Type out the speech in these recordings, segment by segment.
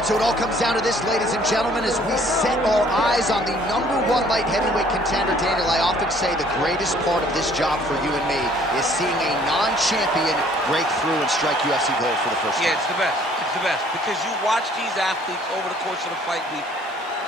right, so it all comes down to this, ladies and gentlemen, as we set our eyes on the number one light heavyweight contender, Daniel. I often say the greatest part of this job for you and me is seeing a non-champion break through and strike UFC gold for the first time. Yeah, it's the best. It's the best because you watch these athletes over the course of the fight week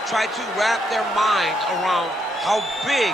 try to wrap their mind around how big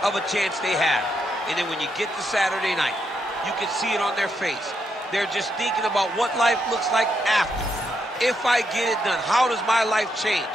of a chance they have. And then when you get to Saturday night, you can see it on their face. They're just thinking about what life looks like after. If I get it done, how does my life change?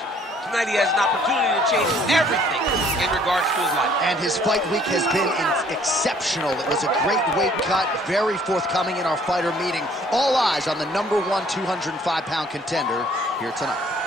Tonight he has an opportunity to change everything in regards to his life. And his fight week has been exceptional. It was a great weight cut, very forthcoming in our fighter meeting. All eyes on the number one 205-pound contender here tonight.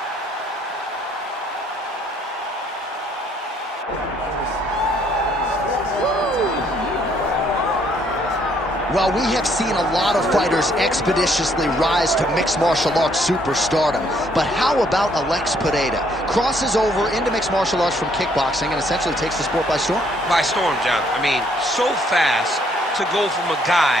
While we have seen a lot of fighters expeditiously rise to mixed martial arts superstardom, but how about Alex Pereira? Crosses over into mixed martial arts from kickboxing and essentially takes the sport by storm? By storm, John. I mean, so fast to go from a guy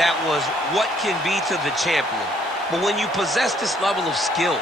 that was what can be to the champion. But when you possess this level of skill,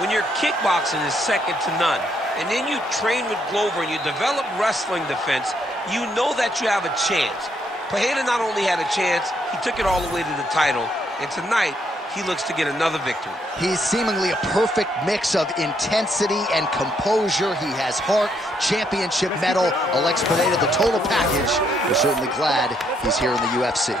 when your kickboxing is second to none, and then you train with Glover and you develop wrestling defense, you know that you have a chance. Pereira not only had a chance, he took it all the way to the title. And tonight, he looks to get another victory. He's seemingly a perfect mix of intensity and composure. He has heart, championship mettle, Alex Pereira, the total package. We're certainly glad he's here in the UFC.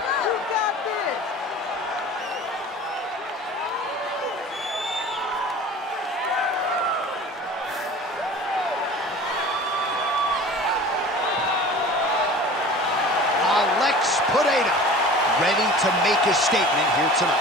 to make a statement here tonight.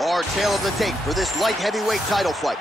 Our tale of the tape for this light heavyweight title fight.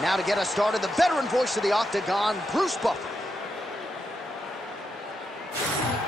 Now to get us started, the veteran voice of the Octagon, Bruce Buffer.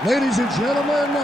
Ladies and gentlemen,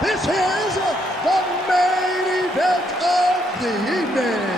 this is the main event of the evening.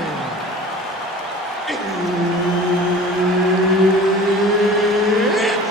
It's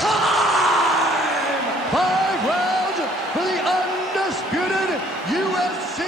time! Five rounds for the undisputed UFC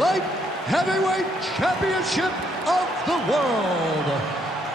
Light Heavyweight Championship of the World.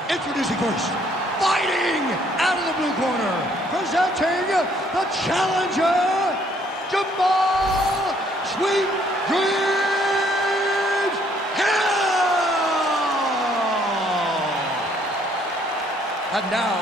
Introducing first, the blue corner, presenting the challenger, Jamahal Sweet Dreams Hill! And now,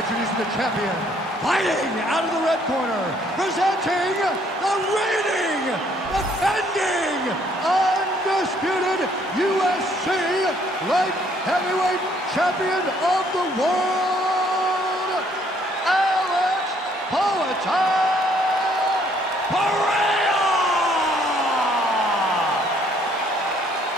introducing the champion, fighting out of the red corner, presenting the reigning, defending, undisputed UFC light heavyweight champion of the world, Alex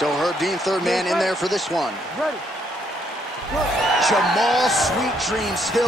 So Herb Dean, third man in there for this one. Ready. Jamahal Sweet Dreams Hill,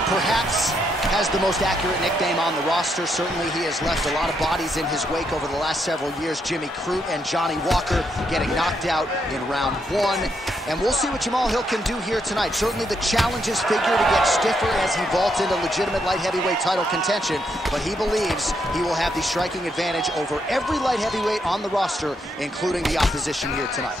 perhaps has the most accurate nickname on the roster. Certainly he has left a lot of bodies in his wake over the last several years. Jimmy Crute and Johnny Walker getting knocked out in round one. And we'll see what Jamahal Hill can do here tonight. Certainly the challenges figure to get stiffer as he vaults into legitimate light heavyweight title contention, but he believes he will have the striking advantage over every light heavyweight on the roster, including the opposition here tonight.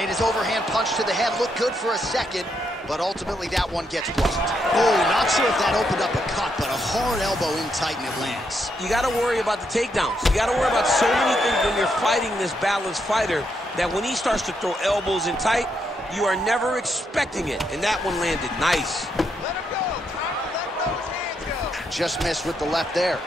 Pineda's overhand punch to the head looked good for a second, but ultimately that one gets blocked. Oh, not sure if that opened up a cut, but a hard elbow in tight and it lands. You got to worry about the takedowns. You got to worry about so many things when you're fighting this balanced fighter that when he starts to throw elbows in tight, you are never expecting it, and that one landed nice. Let him go, Let those hands go. Just missed with the left there.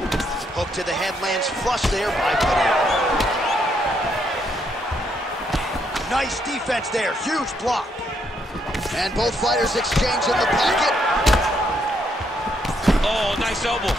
Hook hook to the head lands flush there by Pineda. Nice defense there, huge block. And both fighters exchange in the pocket. Oh, nice elbow.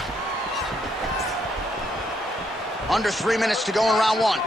Under three minutes to go in round one.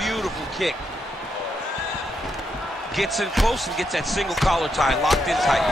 Beautiful kick. Gets in close and gets that single collar tie locked in tight.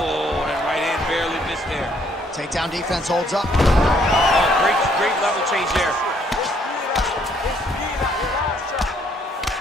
Oh, that right hand barely missed there. Takedown defense holds up. Great, great level change there.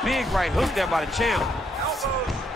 Big right hook there by the champ.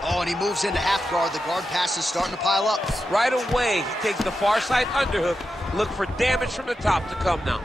Oh, and he moves into half guard. The guard pass is starting to pile up. Right away, he takes the far side underhook. Look for damage from the top to come now.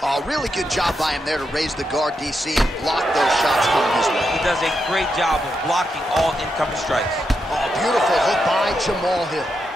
Oh, really good job by him there to raise the guard, DC, and block those shots coming his way. He does a great job of blocking all incoming strikes. Oh, beautiful hook by Jamahal Hill.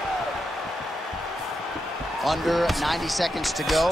Under 90 seconds to go.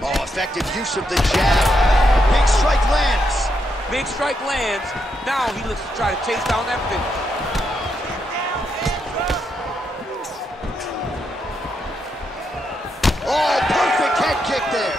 Oh, effective use of the jab. Big strike lands. Big strike lands. Now he looks to try to chase down that finish. Oh, perfect head kick there.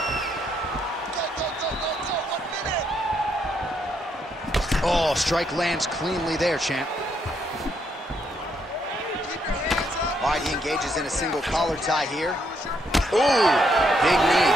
Oh, strike lands cleanly there, champ. All right, he engages in a single collar tie here. Ooh, big knee.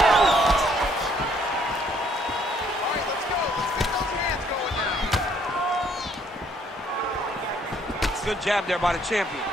Good jab there by the champion.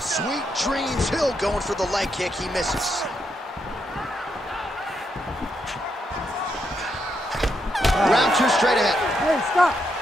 Sweet dreams. Hill going for the leg kick. He misses. Round two straight ahead. Hey, stop.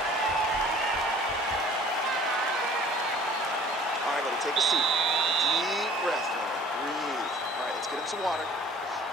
All right, buddy, take a seat. Deep breath. now. Breathe. All right, let's get him some water.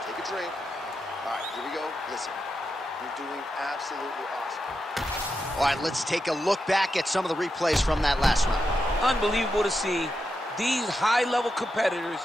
Take a drink. All right, here we go. Listen, you're doing absolutely awesome. All right, let's take a look back at some of the replays from that last round. Unbelievable to see these high-level competitors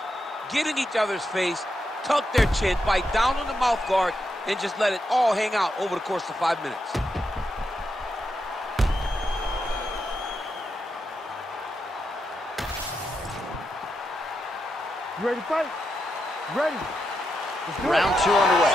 get in each other's face, tuck their chin, bite down on the mouth guard, and just let it all hang out over the course of five minutes. You ready to fight? Ready. Let's do Round two underway.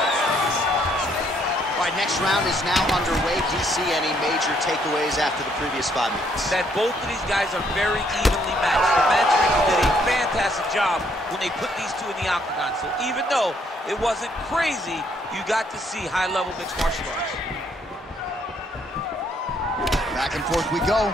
All right, next round is now underway. DC, any major takeaways after the previous five minutes? That both of these guys are very evenly matched. The matchmaker did a fantastic job when they put these two in the octagon. So even though it wasn't crazy, you got to see high-level mixed martial arts. Back and forth we go.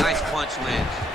Nice punch lands.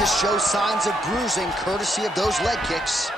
To show signs of bruising, courtesy of those leg kicks.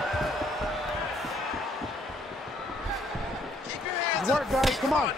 Work, guys. Come on.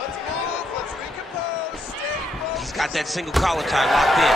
Let's move. Let's recompose. Stay. He's got that single collar tie locked in.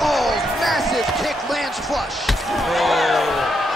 Oh, massive kick lands flush. Oh,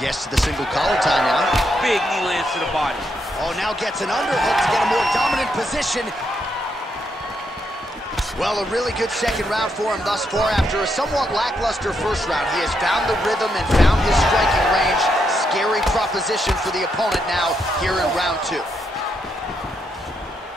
Gets to the single collar tie now. Big knee lands to the body. Oh, now gets an underhook to get a more dominant position. Well, a really good second round for him thus far. After a somewhat lackluster first round, he has found the rhythm and found his striking range. Scary proposition for the opponent now here in round two.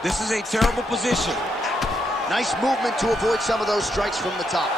This is a terrible position. Nice movement to avoid some of those strikes from the top.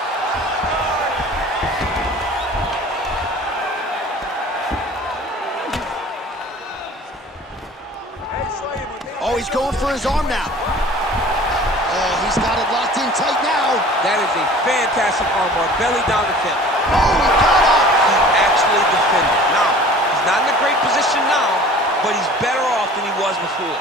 Oh, he's going for his arm now. Oh, he's got it locked in tight now. That is a fantastic armbar. Belly down attempt. Oh, he got up. He actually defended. Now, he's not in a great position now, but he's better off than he was before.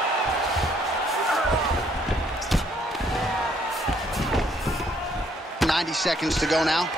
Ninety seconds to go now.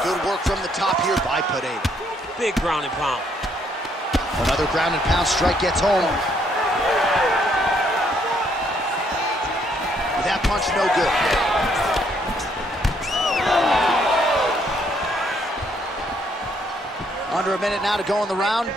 Good work from the top here by Pineda. Big ground and pound. Another ground and pound strike gets home. Punch no good. Under a minute now to go in the round.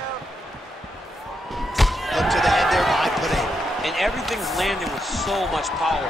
Hook to the head there by Poatan. And everything's landing with so much power.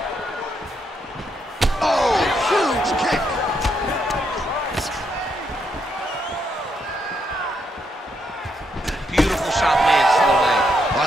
Oh, huge kick.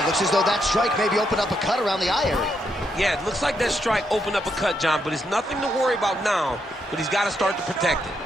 Looks as though that strike maybe opened up a cut around the eye area. Yeah, it looks like that strike opened up a cut, John, but it's nothing to worry about now, but he's got to start to protect it.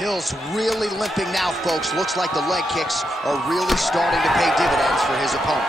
Hill's really limping now, folks. Looks like the leg kicks are really starting to pay dividends for his opponent.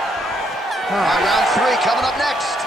All right, round three coming up next.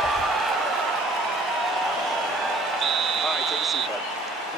All right, take a seat, bud.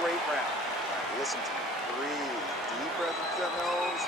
Great round. All right, listen to me. Breathe. Deep breath into that nose,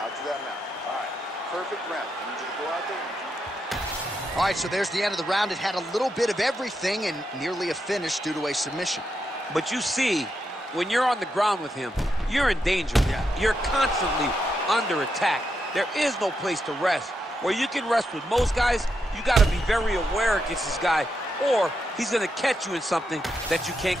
out to that mouth. All right, perfect round. I need you to go out there All right, so there's the end of the round. It had a little bit of everything and nearly a finish due to a submission. But you see, when you're on the ground with him, you're in danger. Yeah. You're constantly under attack. There is no place to rest. Where you can rest with most guys, you got to be very aware against this guy, or he's going to catch you in something that you can't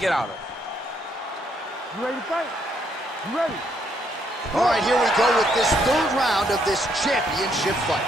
get out of. You ready to fight? You ready? All right, here we go with this third round of this championship fight.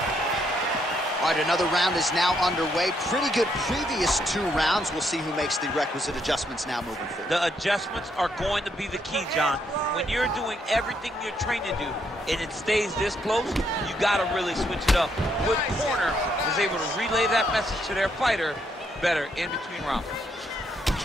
All right, another round is now underway. Pretty good previous two rounds. We'll see who makes the requisite adjustments now moving forward. The adjustments are going to be the key, John. When you're doing everything you're trained to do and it stays this close, you got to really switch it up. Good corner is able to relay that message to their fighter better in between rounds.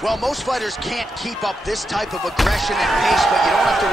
Well, most fighters can't keep up this type of aggression and pace, but you don't have to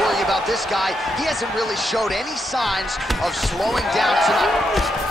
this guy. He hasn't really showed any signs of slowing down tonight.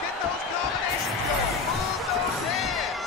get those combinations going. Move those hands.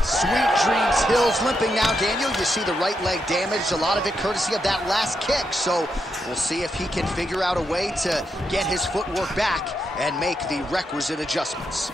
Sweet dreams, Hills limping now. Daniel, you see the right leg damaged, a lot of it courtesy of that last kick. So we'll see if he can figure out a way to get his footwork back and make the requisite adjustments.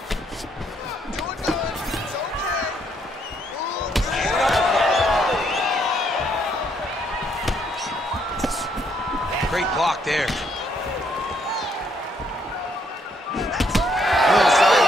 Great block there. Is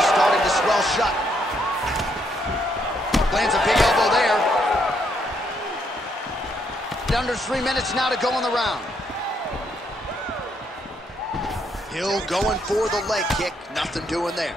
starting to swell shut. Lands a big elbow there. Under three minutes now to go in the round. Hill going for the leg kick. Nothing doing there.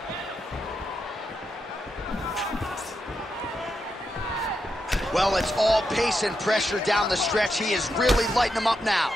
Well, it's all pace and pressure down the stretch. He is really lighting them up now.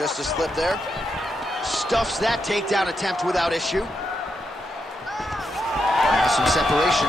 Just a slip there. Stuffs that takedown attempt without issue. Now some separation.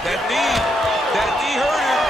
That knee, that knee hurt him.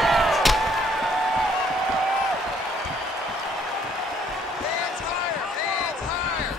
Hands higher. Hands higher.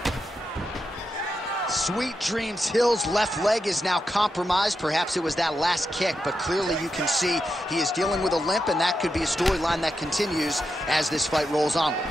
Sweet Dreams Hill's left leg is now compromised. Perhaps it was that last kick, but clearly you can see he is dealing with a limp, and that could be a storyline that continues as this fight rolls onward.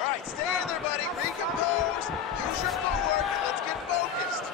All right, stay in there, buddy. Recompose. Use your footwork. and Let's get focused.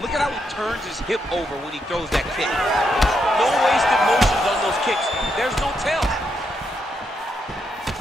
Look at how he turns his hip over when he throws that kick. No wasted motions on those kicks. There's no tell.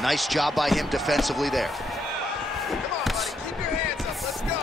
Nice job by him defensively there. Come on, buddy. Keep your hands up. Let's go.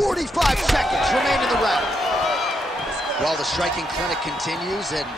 45 seconds remain in the round. Well, the striking clinic continues, and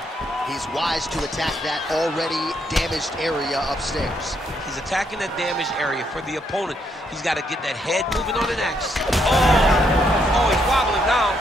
he's wise to attack that already damaged area upstairs. He's attacking that damaged area for the opponent. He's got to get that head moving on an axis. Oh, oh, he's wobbling now.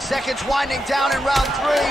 Seconds winding down in round three.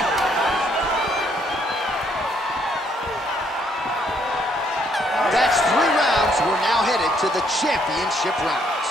That's three rounds. We're now headed to the championship rounds.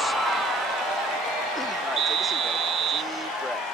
All right, take a seat, buddy. Deep breath.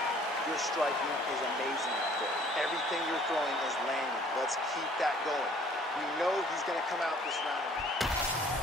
Your striking is amazing out there. Everything you're throwing is landing. Let's keep that going. We know he's going to come out this round.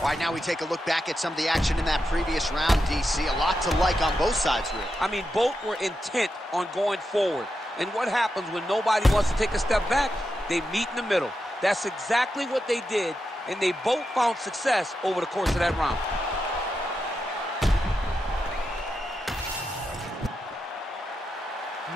All right, now we take a look back at some of the action in that previous round, DC. A lot to like on both sides, really. I mean, both were intent on going forward. And what happens when nobody wants to take a step back? They meet in the middle. That's exactly what they did, and they both found success over the course of that round.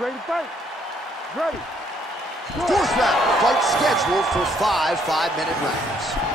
ready to fight? Ready. Fourth round, fight scheduled for five five-minute rounds.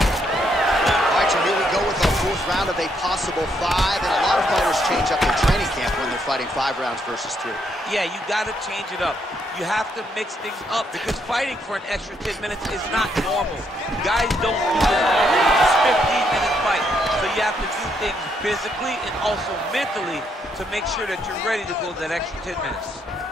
Here we go with our fourth round of a possible five, and a lot of fighters change up their training camp when they're fighting five rounds versus three. Yeah, you got to change it up. You have to mix things up because fighting for an extra 10 minutes is not normal. Guys don't do this normally. It's a 15-minute fight. So you have to do things physically and also mentally to make sure that you're ready to go that extra 10 minutes.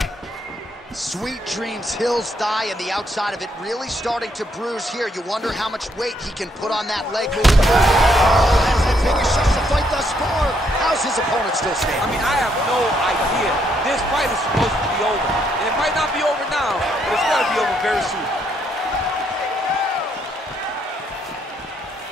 Sweet Dreams Hill's thigh and the outside of it really starting to bruise here. You wonder how much weight he can put on that leg moving forward. Oh, as it finishes the fight thus far, how's his opponent still standing? I mean, I have no idea. This fight is supposed to be over. And it might not be over now, but it's got to be over very soon.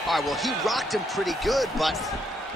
All right, well, he rocked him pretty good, but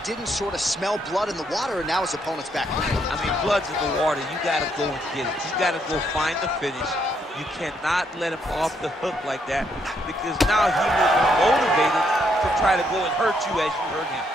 didn't sort of smell blood in the water, and now his opponent's back. I mean, blood's in the water. You got to go and get it. You got to go find the finish. You cannot let him off the hook like that because now he will be motivated to try to go and hurt you as you hurt him.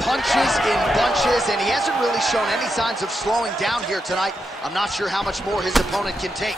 Punches in bunches, and he hasn't really shown any signs of slowing down here tonight. I'm not sure how much more his opponent can take.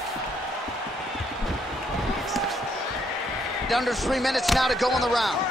Under three minutes now to go in the round.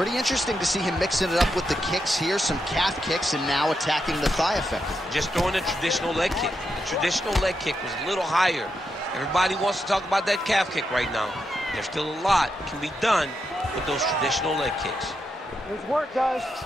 Pretty interesting to see him mixing it up with the kicks here, some calf kicks, and now attacking the thigh effectively. Just throwing a traditional leg kick. The traditional leg kick was a little higher. Everybody wants to talk about that calf kick right now. There's still a lot can be done with those traditional leg kicks. Let's work, guys. Right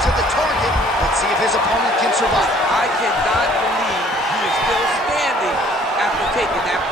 to the target. Let's see if his opponent can survive. I cannot believe he is still standing after taking that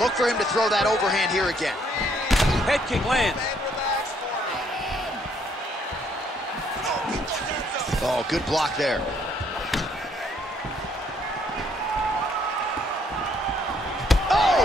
Look for him to throw that overhand here again. Head kick lands. And relax for me. Oh, good block there. Oh!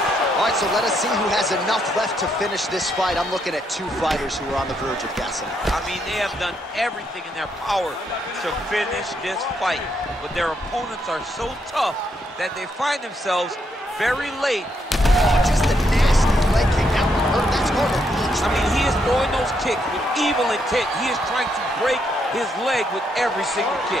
All right, so let us see who has enough left to finish this fight. I'm looking at two fighters who are on the verge of gasoline. I mean, they have done everything in their power to finish this fight, but their opponents are so tough that they find themselves very late. Oh, just a nasty leg kick. That one hurt. That's reach. I mean, he is throwing those kicks with evil intent. He is trying to break his leg with every single kick.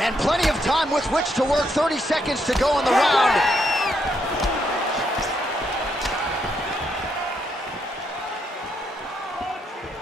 And plenty of time with which to work. 30 seconds to go in the round.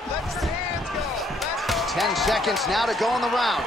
Let your hands go. Let 10 seconds now to go in the round.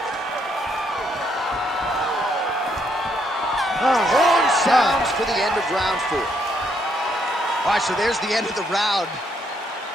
Ah. Horn ah. sounds for the end of round four. All right, so there's the end of the round.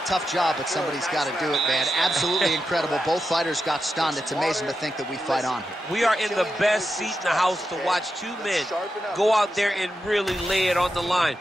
Tough job, but somebody's got to do it, man. Absolutely incredible. Both fighters got stunned. It's amazing to think that we fight on here. We are in the best seat in the house to watch two men go out there and really lay it on the line.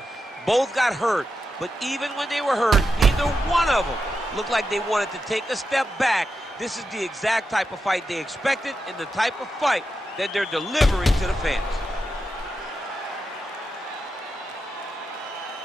Both got hurt, but even when they were hurt, neither one of them looked like they wanted to take a step back. This is the exact type of fight they expected and the type of fight that they're delivering to the fans.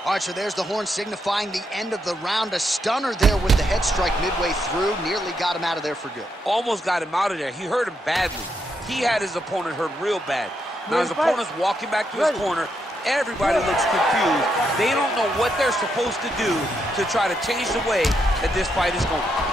All right, so there's the horn signifying the end of the round. A stunner there with the head strike midway through. Nearly got him out of there for good. Almost got him out of there. He hurt him badly. He had his opponent hurt real bad. Now his opponent's walking back to his corner. Everybody looks confused. They don't know what they're supposed to do to try to change the way that this fight is going.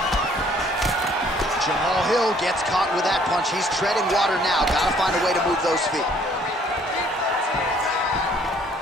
Hill gets caught with that punch. He's treading water now. Got to find a way to move those feet.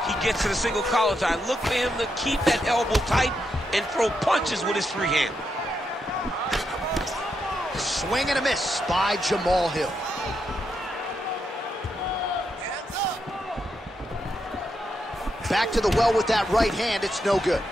He gets to the single collar tie. Look for him to keep that elbow tight and throw punches with his free hand. Swing and a miss by Jamahal Hill. Back to the well with that right hand. It's no good.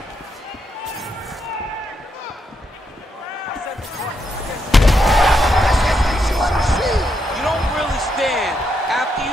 You don't really stand after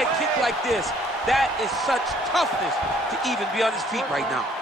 you take a head kick like this. That is such toughness to even be on his feet right now.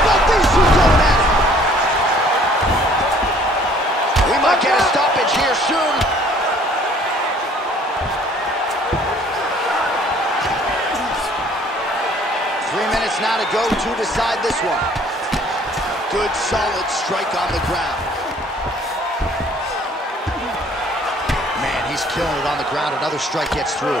Another strike gets through.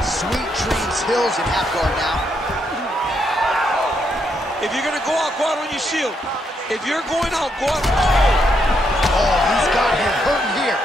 Sweet dreams Hills in half guard now. If you're going to go out, go out on your shield. If you're going out, go out. Oh, he's got him hurting here.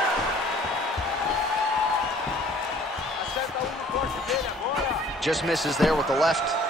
Just misses there with the left.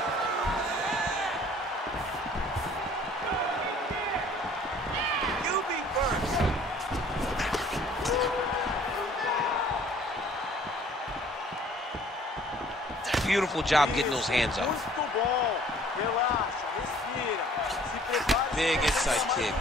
Beautiful job getting those hands up. Muito bom. Relaxa, respira. Se prepare. Big inside kick.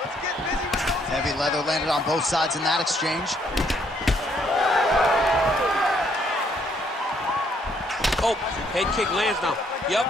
Let's get busy with those Heavy leather landed on both sides in that exchange. Oh, head kick lands now. Yep.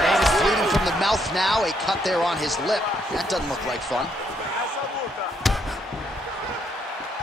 Man is bleeding from the mouth now. A cut there on his lip. That doesn't look like fun.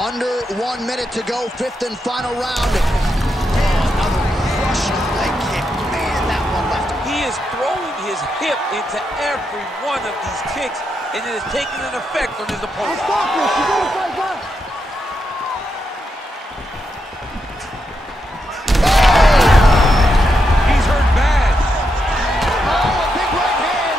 Under one minute to go, fifth and final round. Oh, another crushing leg kick. Man, that one left. He is throwing his hip into every one of these kicks, and it is taking an effect on his opponent.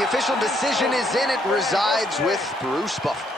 The official decision is in. It resides with Bruce Buffer.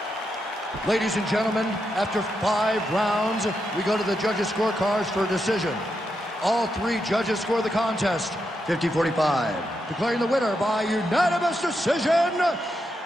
Ladies and gentlemen, after five rounds, we go to the judges' scorecards for a decision. All three judges score the contest 50-45, declaring the winner by unanimous decision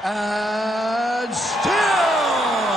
and still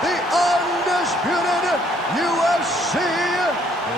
the undisputed UFC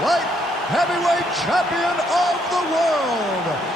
light heavyweight champion of the world, Alex Poatan.